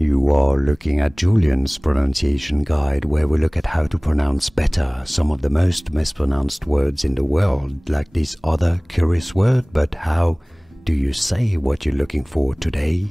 You are looking at Julien's pronunciation guide where we look at how to pronounce better some of the most mispronounced words in the world, like this other curious word, but how do you say what you're looking for today?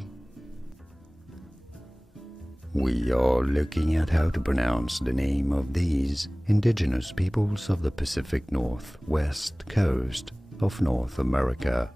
We are looking at how to pronounce the name of these indigenous peoples of the Pacific Northwest coast of North America.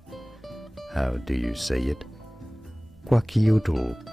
How do you say it? Kwakiutl